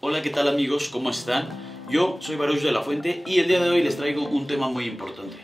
Hola, ¿qué tal amigos? ¿Cómo están? Yo soy Baruch de la Fuente y el día de hoy les traigo un tema muy importante.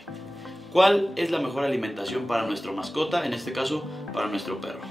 ¿Cuál es la mejor alimentación para nuestro mascota, en este caso para nuestro perro?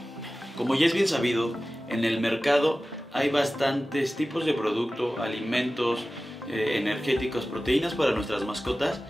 Como ya es bien sabido, en el mercado hay bastantes tipos de producto, alimentos, eh, energéticos, proteínas para nuestras mascotas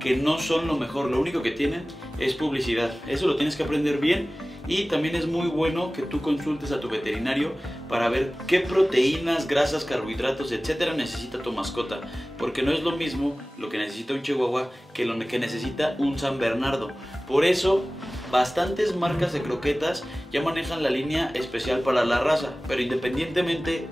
que no son lo mejor, lo único que tienen es publicidad. Eso lo tienes que aprender bien y también es muy bueno que tú consultes a tu veterinario para ver qué proteínas, grasas, carbohidratos, etcétera necesita tu mascota, porque no es lo mismo lo que necesita un chihuahua que lo que necesita un San Bernardo. Por eso, bastantes marcas de croquetas ya manejan la línea especial para la raza, pero independientemente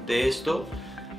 de esto,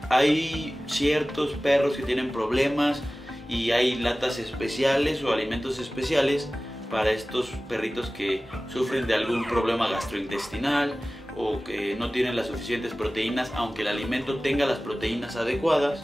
hay ciertos perros que tienen problemas y hay latas especiales o alimentos especiales para estos perritos que sufren de algún problema gastrointestinal o que no tienen las suficientes proteínas, aunque el alimento tenga las proteínas adecuadas.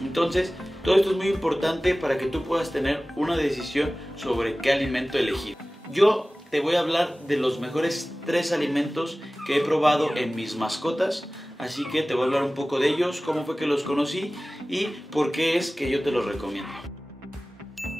Entonces, todo esto es muy importante para que tú puedas tener una decisión sobre qué alimento elegir. Yo te voy a hablar de los mejores tres alimentos que he probado en mis mascotas, así que te voy a hablar un poco de ellos, cómo fue que los conocí y por qué es que yo te los recomiendo.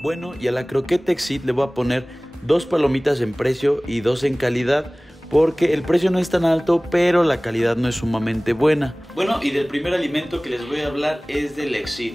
Bueno, y a la croqueta Exit le voy a poner dos palomitas en precio y dos en calidad porque el precio no es tan alto, pero la calidad no es sumamente buena. Bueno, y del primer alimento que les voy a hablar es del Exit.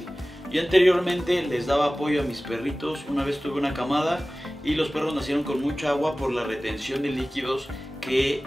Yo anteriormente les daba apoyo a mis perritos, una vez tuve una camada y los perros nacieron con mucha agua por la retención de líquidos que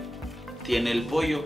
tiene el pollo,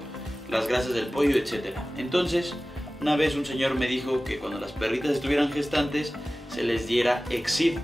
las grasas del pollo, etc. Entonces, una vez un señor me dijo que cuando las perritas estuvieran gestantes se les diera Exit.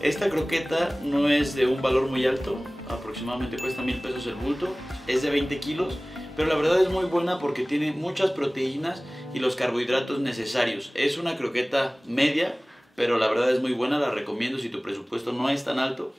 Esta croqueta no es de un valor muy alto, aproximadamente cuesta mil pesos el bulto, es de 20 kilos, pero la verdad es muy buena porque tiene muchas proteínas y los carbohidratos necesarios. Es una croqueta media, pero la verdad es muy buena, la recomiendo si tu presupuesto no es tan alto.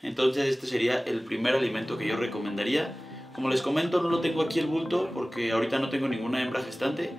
Entonces este sería el primer alimento que yo recomendaría. Como les comento, no lo tengo aquí el bulto porque ahorita no tengo ninguna hembra gestante,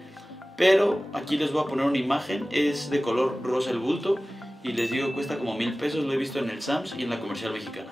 pero aquí les voy a poner una imagen, es de color rosa el bulto y les digo cuesta como mil pesos, lo he visto en el Sams y en la comercial mexicana.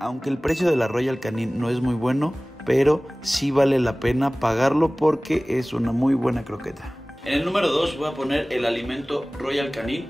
Aunque el precio de la Royal Canin no es muy bueno, pero sí vale la pena pagarlo porque es una muy buena croqueta. En el número 2 voy a poner el alimento Royal Canin,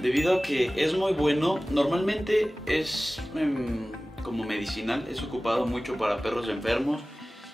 debido a que es muy bueno, normalmente es em, como medicinal, es ocupado mucho para perros enfermos.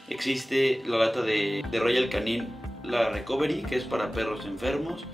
Existe la lata de, de Royal Canin, la Recovery, que es para perros enfermos.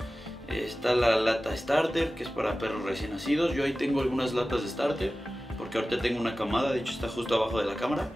Está la lata Starter, que es para perros recién nacidos. Yo ahí tengo algunas latas de Starter, porque ahorita tengo una camada, de hecho está justo abajo de la cámara.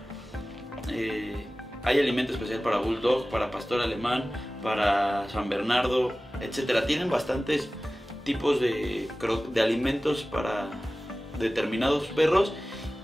Eh, hay alimento especial para Bulldog, para Pastor Alemán, para San Bernardo, etc. Tienen bastantes tipos de, de alimentos para determinados perros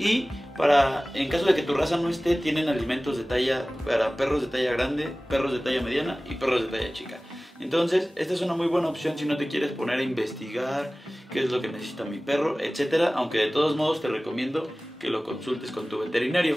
y para, en caso de que tu raza no esté, tienen alimentos de talla para perros de talla grande, perros de talla mediana y perros de talla chica. Entonces, esta es una muy buena opción si no te quieres poner a investigar qué es lo que necesita mi perro, etcétera, aunque de todos modos te recomiendo que lo consultes con tu veterinario.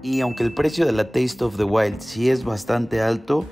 Y aunque el precio de la Taste of the Wild sí es bastante alto,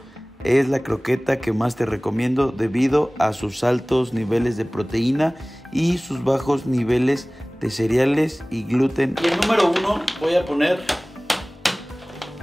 es la croqueta que más te recomiendo debido a sus altos niveles de proteína y sus bajos niveles de cereales y gluten. Y el número uno voy a poner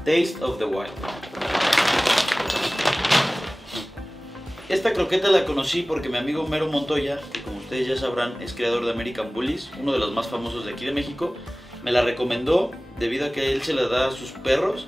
Taste of the Wild. Esta croqueta la conocí porque mi amigo Mero Montoya, que como ustedes ya sabrán es creador de American Bullies, uno de los más famosos de aquí de México, me la recomendó debido a que él se la da a sus perros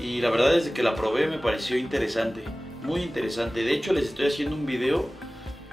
y la verdad desde que la probé me pareció interesante, muy interesante. De hecho les estoy haciendo un video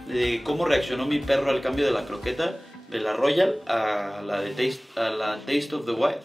de cómo reaccionó mi perro al cambio de la croqueta de la Royal a la, de Taste, a la Taste of the Wild.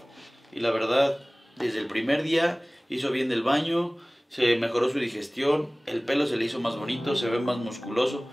Y la verdad, desde el primer día hizo bien del baño, se mejoró su digestión, el pelo se le hizo más bonito, se ve más musculoso.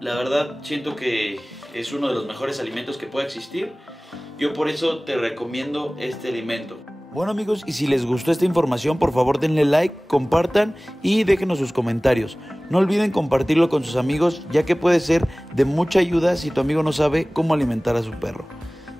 La verdad, siento que es uno de los mejores alimentos que puede existir. Yo por eso te recomiendo este alimento. Bueno amigos, y si les gustó esta información, por favor denle like, compartan y déjenos sus comentarios. No olviden compartirlo con sus amigos, ya que puede ser de mucha ayuda si tu amigo no sabe cómo alimentar a su perro.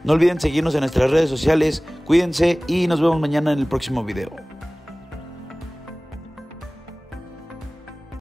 No olviden seguirnos en nuestras redes sociales, cuídense y nos vemos mañana en el próximo video.